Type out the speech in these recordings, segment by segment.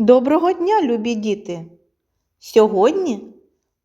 Доброго дня, любі діти! Сьогодні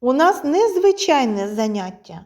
у нас незвичайне заняття.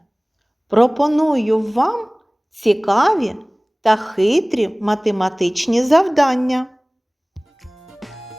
Пропоную вам цікаві та хитрі математичні завдання.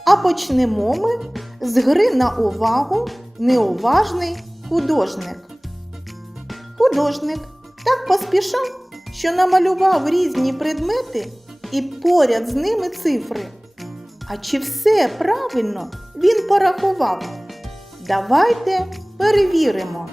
А почнемо ми з гри на увагу неуважний художник. Художник так поспішав, що намалював різні предмети і поряд з ними цифри. А чи все правильно він порахував? Давайте перевіримо.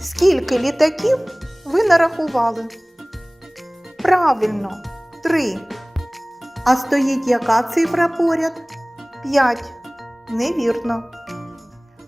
Скільки літаків ви нарахували? Правильно, три. А стоїть яка цифра поряд? П'ять. Невірно.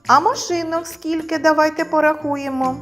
А машинок скільки давайте порахуємо?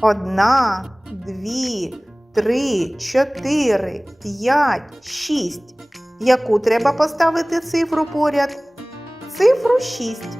Одна, дві, три, чотири, п'ять, шість. Яку треба поставити цифру поряд? Цифру шість.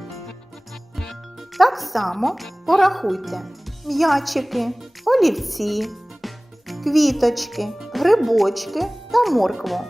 Так само порахуйте м'ячики, олівці, квіточки, грибочки та моркву.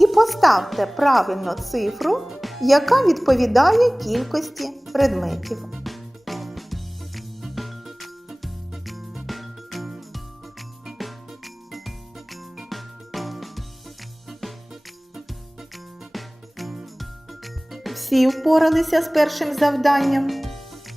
І поставте правильно цифру, яка відповідає кількості предметів. Всі впоралися з першим завданням.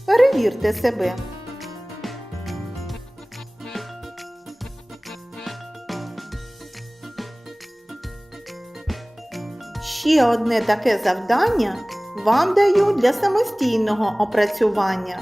Перевірте себе. Ще одне таке завдання вам даю для самостійного опрацювання.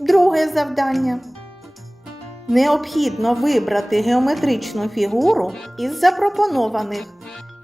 Друге завдання. Необхідно вибрати геометричну фігуру із запропонованих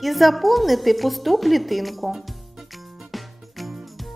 і заповнити пусту клітинку.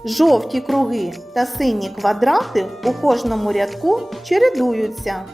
Жовті круги та сині квадрати у кожному рядку чередуються.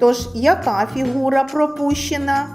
Тож, яка фігура пропущена?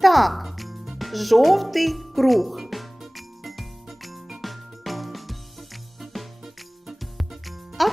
Так, жовтий круг.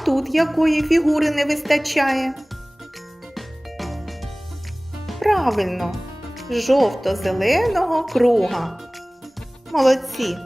Тут якої фігури не вистачає? Правильно, жовто-зеленого круга. Молодці.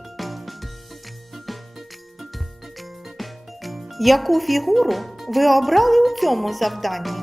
Яку фігуру ви обрали у цьому завданні?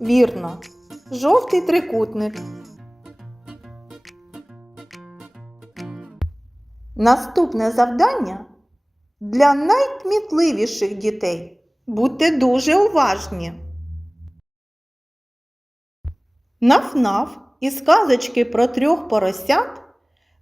Вірно, жовтий трикутник. Наступне завдання для найкмітливіших дітей. Будьте дуже уважні. Наф-наф із казочки про трьох поросят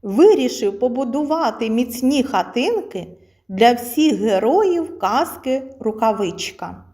вирішив побудувати міцні хатинки для всіх героїв казки Рукавичка.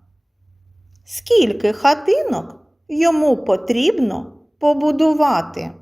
Скільки хатинок йому потрібно побудувати?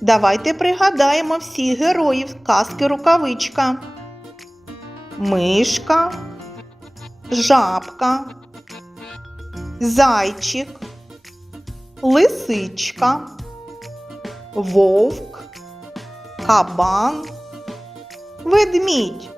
Давайте пригадаємо всіх героїв казки Рукавичка. Мишка, жабка, зайчик, лисичка, вовк, кабан, ведмідь.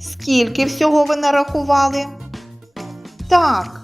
Скільки всього ви нарахували? Так,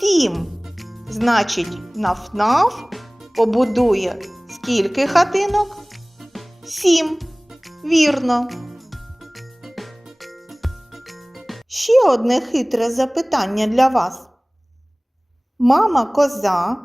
сім. Значить, наф-наф побудує скільки хатинок? Сім. Вірно. Ще одне хитре запитання для вас. Мама коза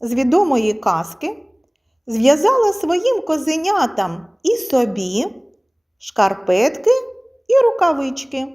з відомої казки зв'язала своїм козенятам і собі шкарпетки і рукавички.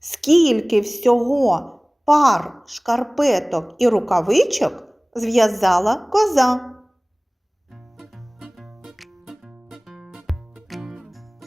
Скільки всього пар шкарпеток і рукавичок зв'язала коза?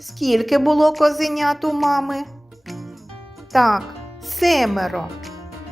Скільки було козенят у мами? Так, семеро.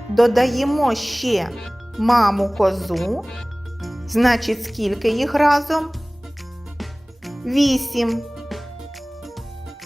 Додаємо ще маму козу. Значить, скільки їх разом? Вісім.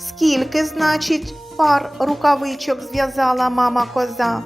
Скільки, значить, пар рукавичок зв'язала мама коза?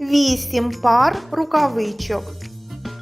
вісім пар рукавичок.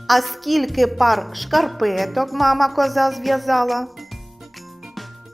А скільки пар шкарпеток мама коза зв'язала?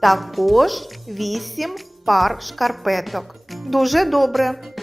Також вісім пар шкарпеток. Дуже добре.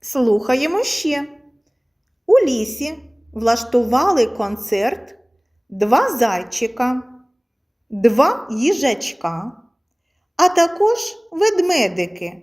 Слухаємо ще. У лісі влаштували концерт два зайчика, два їжачка, а також ведмедики,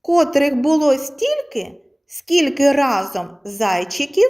котрих було стільки, скільки разом зайчиків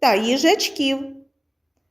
та їжачків.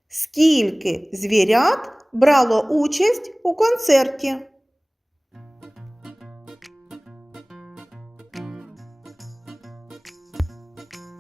Скільки звірят брало участь у концерті?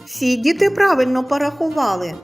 Всі діти правильно порахували.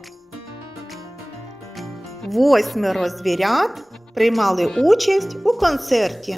Восьмеро звірят приймали участь у концерті.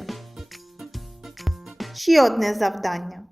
Ще одне завдання.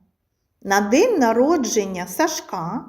На день народження Сашка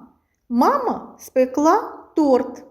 мама спекла торт.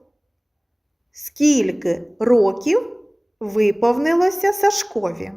Скільки років виповнилося Сашкові?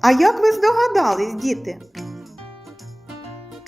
А як ви здогадались, діти?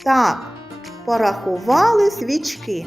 Так, порахували свічки.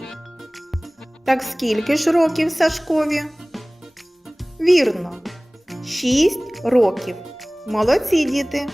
Так скільки ж років Сашкові? Вірно, шість років. Молодці діти.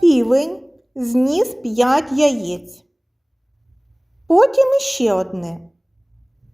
Півень зніс п'ять яєць. Потім іще одне.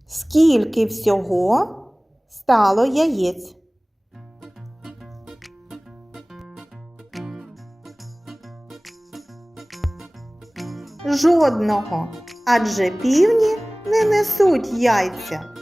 Скільки всього стало яєць? Жодного, адже півні не несуть яйця.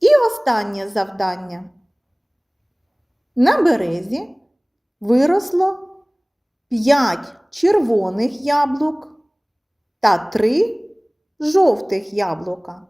І останнє завдання. На березі виросло 5 червоних яблук та 3 жовтих яблука.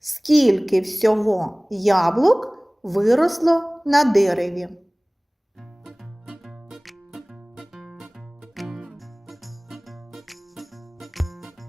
Скільки всього яблук виросло на дереві?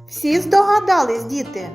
Всі здогадались, діти?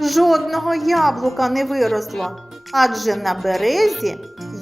Жодного яблука не виросло, адже на березі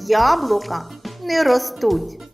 яблука не ростуть.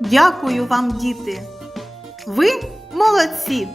Дякую вам, діти. Ви молодці!